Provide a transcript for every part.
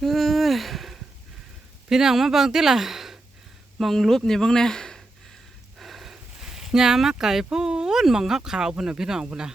พี่น้องมาบังติล่ะมองรูปนี่บังเนี่ยยามาไก่พูนมองขาวขาวๆพุ่นน่ะพี่น้องพุ่นน่ะ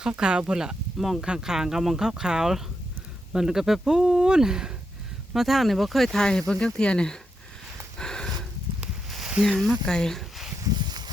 ขาวขาวๆพุ่นละมองข้างๆกับมองขาวขาวมันก็ไปพูนมาทางนี่บ่เคยถ่ายให้เบิ่งจักเทียเนี่ยยางมาไก่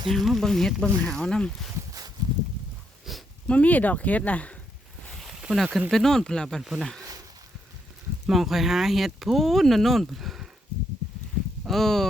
ยางมาบิ่งเห็ดบิ่งหาวนํมันมีดอกเห็ดนะพุ่นน่ะขึ้นไปโน่นพุ่นละบัดพุ่นน่ะ มองคอยหาเห็ดพูนโน่นเออ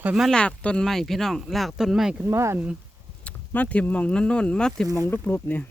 คอยมาลากต้นไม้พี่น้องลากต้นไม้ขึ้นมาอันมาถิ่มมองโน่นมาถิ่มมองรูปๆเนี่ย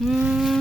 อืม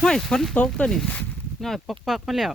ห้วยฝนตกตัวนี่ง่อยปอกๆมาแล้ว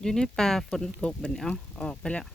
อยู่ในป่าฝนตกบัดนี้เอาออกไปแล้ว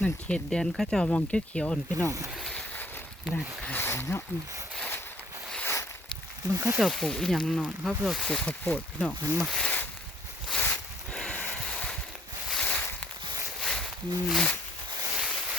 นั่นเขตแดนเขาเจะมองเขียวๆอ่อนพี่น้อง ด้านขาเนาะมันเขาจะปลูกอย่างนอนเขาจะปลูกข้าวโพดพี่น้องมันมาอืม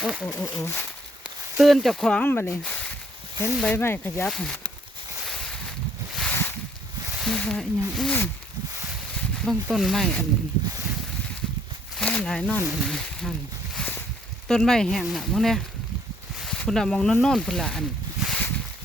โอ้โอ้โอ้โอ้ตื่นจากขวางมาเนี่ยเห็นใบไม้ขยับนี่ว่าอย่างอู้เบางต้นไม้อันนี้หลายหลายนอนอันนี้นั่นต้นไม้แห้งน่ะมึงเนี่ย พุ่นะมองโน่นๆพุ่นละอัน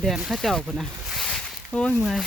แดนข้าเจ้าพุ่นนะโอ้ยเมื่อย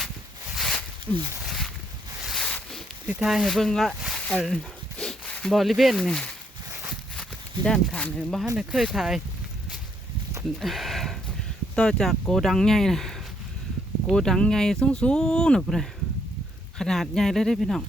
สิทายให้เบิ่งละอันบริเวณนี่ด้านข้างนี่บ้านเคยถ่าย ต่อจากโกดังใหญ่นะโกดังใหญ่สูงๆนะพุ่นนะขนาดใหญ่เลยได้พี่น้อง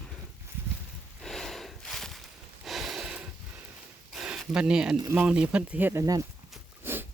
บัดนี้มองนี่เพิ่นเฮ็ดอันนั้น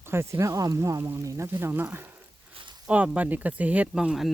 ข่อยสิมาอ้อมหัวมองนี่นะพี่น้องเนาะอ้อมบัดนี้ก็สิเฮ็ดมองอัน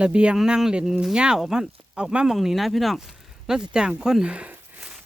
ระเบียงนั่งเล่นย่าออกมาออกมามองนี่นะพี่น้องแล้วสิจ้างคน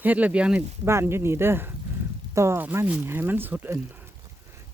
เฮ็ดระเบียงในบ้านอยู่นี่เด้อต่อมานี่ให้มันสุดอัน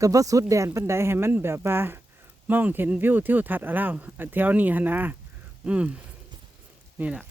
ก็บ่สุดแดนปานใดให้มันแบบว่ามองเห็นวิวทิวทัศน์อะไรแถวนี้หั่นะอืมนี่แหละ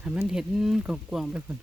ให้มันเห็นกว้างๆไปพุ่น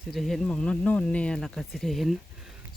สิได้เห็นมองโน่นๆแน่ยแล้วก็สิได้เห็น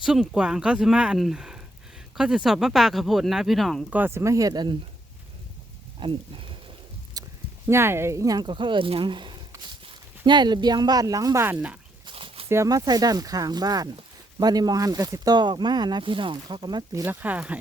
ซุ่มกวางเขาสิมาอัน เขาสิสอบมาปลาขาวโพดนะ พี่น้องก็สิมาเฮ็ดอัน อันย่ายอ้อิหยังก็เขาเอิ้นยังย่ายระเบียงบ้านหลังบ้านน่ะ เสียมาใส่ด้านข้างบ้านบ้านนี้มองหันกระสิตอออกมานะพี่น้องเขาก็มาตีราคาให้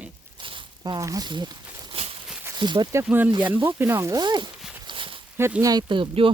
ปลาเขาสิเฮ็ดสิเบิดจักหมื่นเหรียญบุพี่น้องเอ้ยเฮ็ดไงเติบอยู่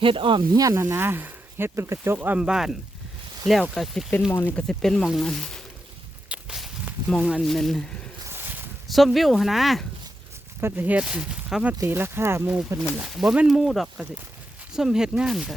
เฮ็ดอ้อมเฮียนนะนะเฮ็ดเป็นกระจกอ้อมบ้าน แล้วก็สิเป็นมองนี่ก็สิเป็นมองอันมองอันนั้นส้มวิวนะเพิ่นเฮ็ดเขามาตีราคามูเพิ่นนั่นละบ่แม่นมูดอกก็สิส้มเฮ็ดงานก็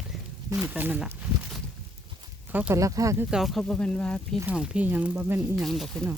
นี่กันนั่นละเขาก็ราคาคือเก่าเขาบ่แม่นว่าพี่น้องพี่ยังบ่แม่นอีหยังดอกพี่น้อง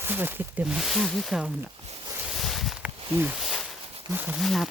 เขาก็คิดเต็มราคาคือเก่าหั่นล่ะอืมมันก็ไม่รับ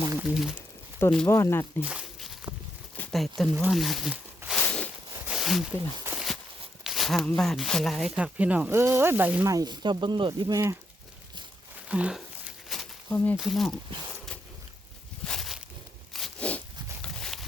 มองอีต้นว่อนัดนี่ ต่ต้นว่านัดนี่นี่ไปละทางบ้านก็หลายคักพี่น้อง เอ้ยใบใหม่เจ้าเบิ้งโดดดิแม่พ่อแม่พี่น้อง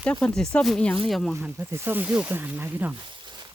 เจ้าคนสีส้มอีหยังนี่อย่ามองหันเพนสีส้มอยู่ไปหันมาพี่น้อง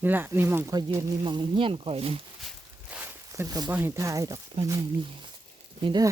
นี่ละนี่มองคอยยืนนี่มองเฮี้ยนคอยนี่เพิ่นก็บ่ให้ทายดอกพ่อแม่นี่นี่เด้อ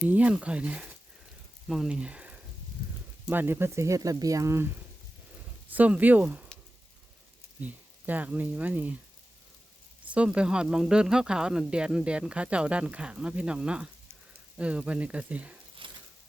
นี่เฮี้ยนคอยนี่มองนี่บ้านนี้พิ่นสิเฮ็ดระเบียง ส้มวิวนี่จากนี่มานี่ส้มไปหอดหมองเดินขาวๆน่ะแดนแดนขาเจ้าด้านข้างเนาะพี่น้องเนาะเออบ้านนี้ก็สิ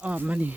อ้อมมานี่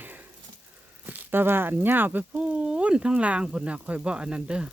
แตะวันยาวไปพูนทั้งลางพุ่นน่ะคอยบ่อันนั้นเด้อ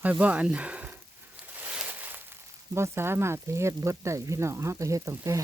คอยบ่อันบ่สามารถที่เฮ็ดเบิดได้พี่น้องเฮาก็เฮ็ดตั้งแต่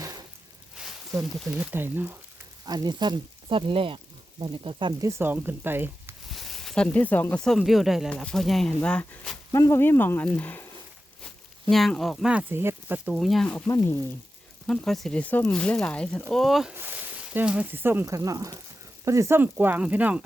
ส่วนที่ก็เฮ็ดได้เนาะอันนี้สั้นสั้นแรกบันนี้ก็สั้นที่สองขึ้นไป สันที่สองก็ส้มวิวได้แล้วล่ะเพอใหญ่เห็นว่า มันบ่มีมองอันยางออกมาสิเฮ็ดประตูยางออกมาหนีมันก็สิได้ส้มหลายๆสันโอ้เจ้ามันสิส้มข้างเนาะมันสิส้มกวางพี่น้อง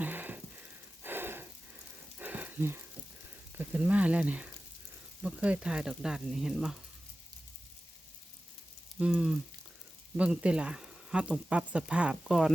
นี่ก็ขึ้นมาแล้วเนี่ยบ่เคยถ่ายดอกดันนี่เห็นบ่อืมเบิ่งติล่ะเราต้องปรับสภาพก่อน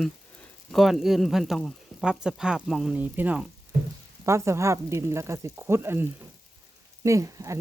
ก่อนอื่นเพิ่นต้องปรับสภาพมองนี้พี่น้อง ปรับสภาพดินแล้วก็สิขุดอัน นี่อัน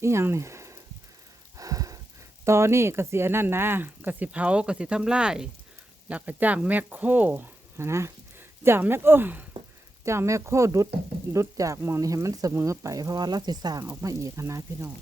อีหยังนี่ตอนนี้กสิอันนั่นนะกสิเผากสิทำลายแล้วก็จ้างแมคโครนะจ้างแมคโครจ้างแมคโครดุดดุดจากมองนี้ให้มันเสมอไป เพราะว่าเราสิสร้างออกมาอีกนะพี่น้อง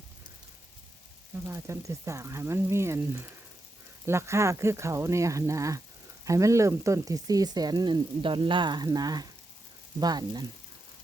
เพราะว่าฉันสิสร้างให้มันมีอันราคาคือเขาเนี่ยนะให้มันเริ่มต้นที่สี่แสนดอลลาร์นะ บ้านนั้น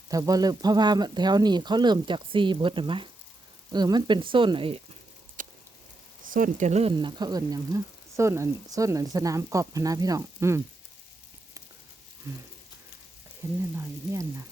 แต่ว่าเริ่มเพราะว่าแถวนี้เขาเริ่มจากซีเบิดเห็นไหมเออ มันเป็นโซนไอ้โซนเจริญนะเขาเอิ่นอย่างฮะโซนอันโซนอันสนามกอล์ฟหั้นะพี่น้องอืมเห็นหน่อยเฮียนนะ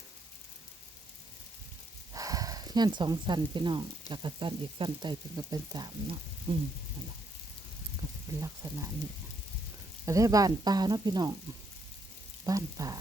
เฮียนสองสันพี่น้องแล้วก็สันอีกสันใจเป็นก็เป็นสามเนาะอืมนั่นแหละก็เป็นลักษณะนี้แล้วได้บ้านป่าเนาะพี่น้อง บ้านป่า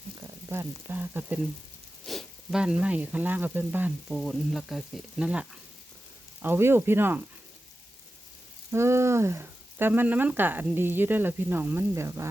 แล้วก็ บ้านป่าก็เป็นบ้านไม้ข้างล่างก็เป็นบ้านปูนแล้วก็สินั่นแหละเอาวิวพี่น้อง เออ แต่มันมันกะอันดีอยู่เด้ละพี่น้องมันแบบว่า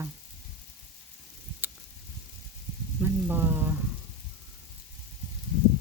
มันบอ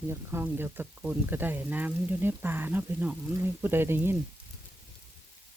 อยากห้องอยากตะโกนก็ได้นะมันอยู่ในป่าเนาะพี่น้องไม่มีผู้ใดได้ยิน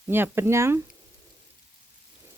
เงียบเป็นยัง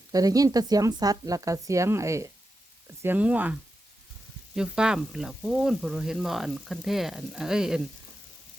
ก็ได้ยินแต่เสียงสัตว์แล้วก็เสียงไอเสียงงัว อยู่ฟาร์มพุ่นละพูนผู้เห็นบ่อันคันแท่อันเอ้ยอัน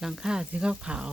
หลังคาสีขาวขาว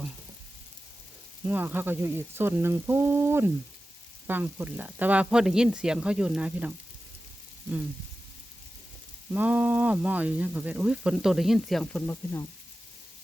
ง่วงเขาก็อยู่อีกส่วนหนึ่งพูนฟังพุ่นละแต่ว่าพอได้ยินเสียงเขาอยู่นะพี่น้องอืมหม้อหม้ออยู่ยังก็เป็นอุ้ยฝนตกได้ยินเสียงฝนบ่พี่น้อง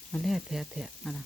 มาแล่แถะแถะนั่นล่ะ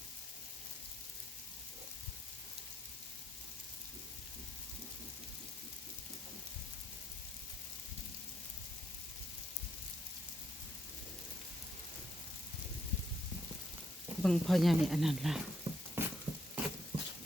เบิ่งพ่อใหญ่อันนั้นล่ะ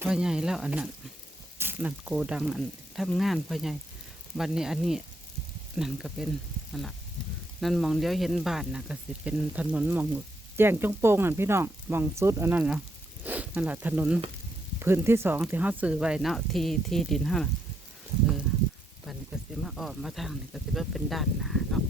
พ่อใหญ่แล้วอันนั้นนั่นโกดังอันทำงานพ่อใหญ่บัดนี้อันนี้นั่นก็เป็นนั่นละนั่นมองเดียวเห็นบ้านนะก็สิเป็นถนนมองแจ้งจงโป่งอันพี่น้องมองสุดอันนั้นละนั่นละถนนพื้นที่สองที่เขาซื้อไว้เนาะที่ที่ดินเท่าน่ะเออบัดนี้ก็สิมาออกมาทางนี่ก็สิว่าเป็นด้านหนาเนาะ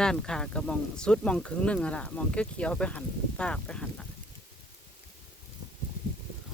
ด้านขาก็มองสุดมองครึ่งหนึ่งอะละมองเขียวๆไปหันฟากไปหันละ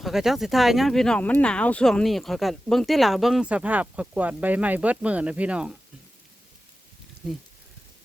ข่อยก็จักสิทายหยังพี่น้องมันหนาวช่วงนี้ข่อยก็เบิ่งติหลาเบิ่งสภาพข่อยกวาดใบไม้เบิดมือนะพี่น้อง นี่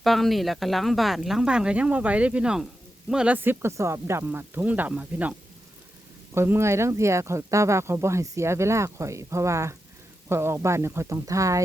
ฟังนี่แหละก็ล้างบ้านล้างบ้านก็ยังบ่ไหวเด้พี่น้อง เมื่อละสิบกระสอบดำอะถุงดำอะพี่น้องข่อยเมื่อยทั้งเทียข่อยตาว่าข่อยบ่ให้เสียเวลาข่อย เพราะว่าข่อยออกบ้านเนี่ยข่อยต้องถ่าย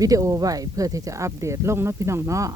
วิดีโอไว้เพื่อที่จะอัปเดตลงเนาะพี่น้องเนาะ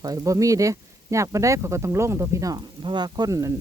ข่อยบ่มีเด้อยากปานใดข่อยก็ต้องลงตัวพี่น้อง เพราะว่าคนนั่น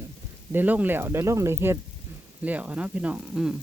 ได้ลงแล้วได้ลงได้เฮ็ด แล้วเนาะพี่น้อง อืม